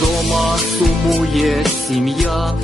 Удома сумує сім'я,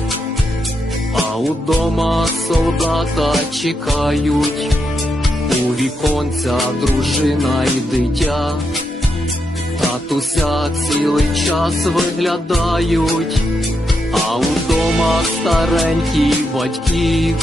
а удома солдата чекають, у віконця дружина і дитя, татуся цілий час виглядають, а удома старенькі батьки.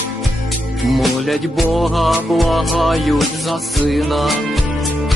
Молять Бога, благають за сина,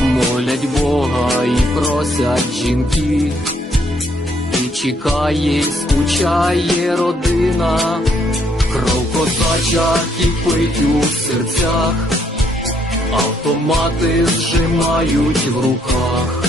молять Бога і просять жінки. І чекає, й скучає родина, кров козача кипить у серцях, автомати зжимають в руках,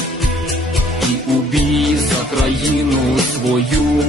і у бій за країну свою,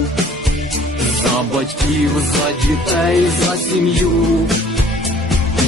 за батьків, за дітей, за сім'ю,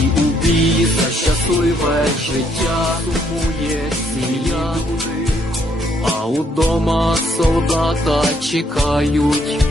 і у бій за щасливе життя сумує сім'я. А удома солдата чекають,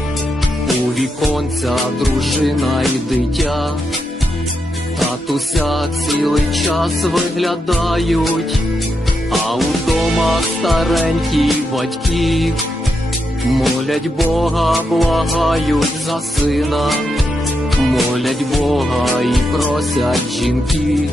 у віконця дружина і дитя, татуся цілий час виглядають, а удома старенькі батьки. Молять Бога, благають за сина, молять Бога і просять жінки.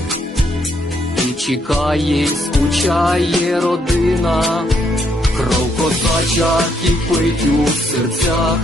Чекає, скучає родина, кров козача кипить у серцях,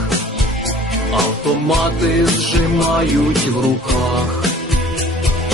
автомати зжимають в руках,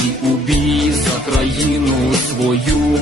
і у бій за країну свою,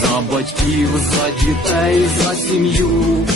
за батьків, за дітей, за сім'ю,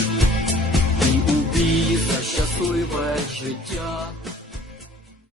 і у бій за щасливе життя.